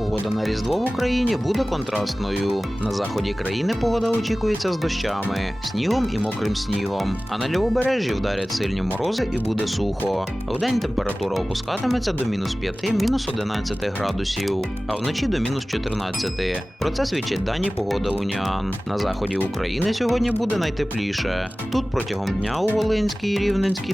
Погода на Різдво в Україні буде контрастною. На заході країни погода очікується з дощами, снігом і мокрим снігом. А на лівобережжі вдарять сильні морози і буде сухо. Вдень температура опускатиметься до мінус 5, мінус 11 градусів, а вночі до мінус 14. Про це свідчать дані погода Уніан. На заході України сьогодні буде найтепліше. Тут протягом дня у Волинській, Рівненській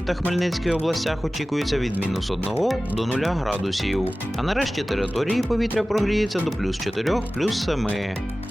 та Хмельницькій областях очікується від мінус 1 до 0 градусів. А нарешті території повітря прогріється до плюс 4, плюс 7.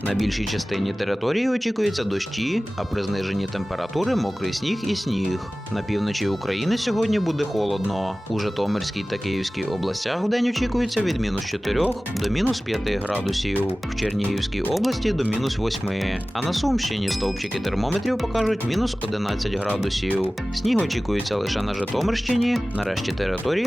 На більшій частині території очікуються дощі, а при зниженні температури мокрий сніг і сніг. На півночі України сьогодні буде холодно. У Житомирській та Київській областях вдень очікується від мінус 4 до мінус 5 градусів, в Чернігівській області до мінус 8. А на Сумщині стовпчики термометрів покажуть мінус 11 градусів. Сніг очікується лише на Житомирщині. Нарешті території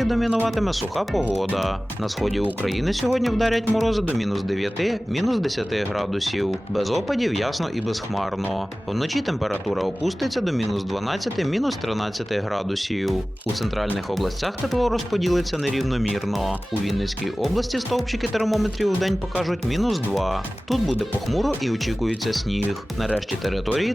домінуватиме суха погода. На сході України сьогодні вдарять морози до мінус 9, мінус 10 градусів. Без опадів ясно і безхмарно. Вночі температура опуститься до мінус 12, мінус 13 градусів. У центральних областях тепло розподілиться нерівномірно. У Вінницькій області стовпчики термометрів в день покажуть мінус 2. Тут буде похмуро і очікується сніг. Нарешті території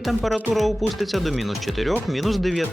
температура опуститься до мінус 4, мінус 9.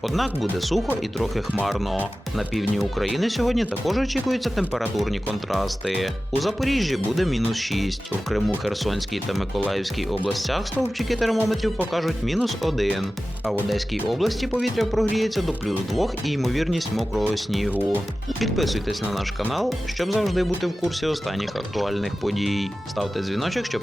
Однак буде сухо і трохи хмарно. На півдні України сьогодні також очікуються температурні контрасти. У Запоріжжі буде мінус 6. В Криму, Херсонській та Миколаївській областях стовпчики термометрів покажуть мінус 1. А в Одеській області повітря прогріється до плюс 2 і ймовірність мокрого снігу. Підписуйтесь на наш канал, щоб завжди бути в курсі останніх актуальних подій. Ставте дзвіночок, щоб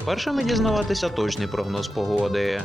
першими дізнаватися точний прогноз погоди.